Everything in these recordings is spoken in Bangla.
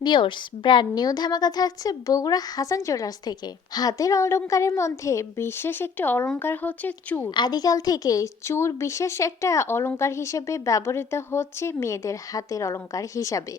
বিয়র্স ব্র্যান্ড নিউ ধামাকা থাকছে বগুড়া হাসান জুয়েলার্স থেকে। হাতের অলংকারের মধ্যে বিশেষ একটি অলংকার হচ্ছে চুর। আদিকাল থেকে চুর বিশেষ একটা অলংকার হিসেবে ব্যবহৃত হচ্ছে মেয়েদের হাতের অলংকার হিসাবে।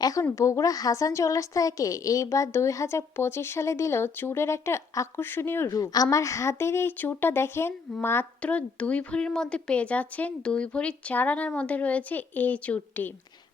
এখন বগুড়া হাসান জুয়েলার্স থেকে এইবার দুই হাজার পঁচিশ সালে দিল চুরের একটা আকর্ষণীয় রূপ। আমার হাতের এই চুরটা দেখেন, মাত্র দুই ভরির মধ্যে পেয়ে যাচ্ছেন, দুই ভরির চার আনার মধ্যে রয়েছে এই চুরটি।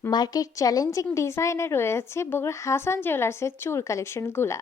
মার্কেট চ্যালেঞ্জিং ডিজাইনে রয়েছে বগুড়া হাসান জুয়েলার্সের চুর কালেকশনগুলা।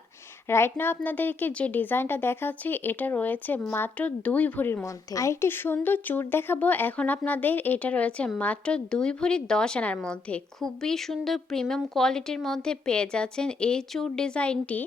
রাইট নাও আপনাদেরকে যে ডিজাইনটা দেখাচ্ছি, এটা রয়েছে মাত্র দুই ভরির মধ্যে। আরেকটি সুন্দর চুর দেখাবো। এখন আপনাদের এটা রয়েছে মাত্র দুই ভরি দশ আনার মধ্যে। খুবই সুন্দর প্রিমিয়াম কোয়ালিটির মধ্যে পেয়ে যাচ্ছেন এই চুর ডিজাইনটি।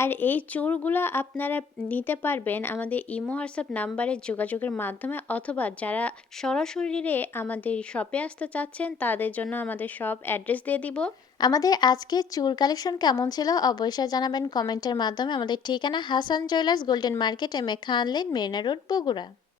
আর এই চুরগুলো আপনারা নিতে পারবেন আমাদের ইমো, হোয়াটসঅ্যাপ নাম্বারে যোগাযোগের মাধ্যমে, অথবা যারা সরাসরি আমাদের শপে আসতে চাচ্ছেন, তাদের জন্য আমাদের শপ অ্যাড্রেস দিয়ে দিব। আমাদের আজকে চুল কালেকশন কেমন ছিল অবশ্যই জানাবেন কমেন্টের মাধ্যমে। আমাদের ঠিকানা Hasan jewellers golden market M A Khan lane, Marina road, Bogura.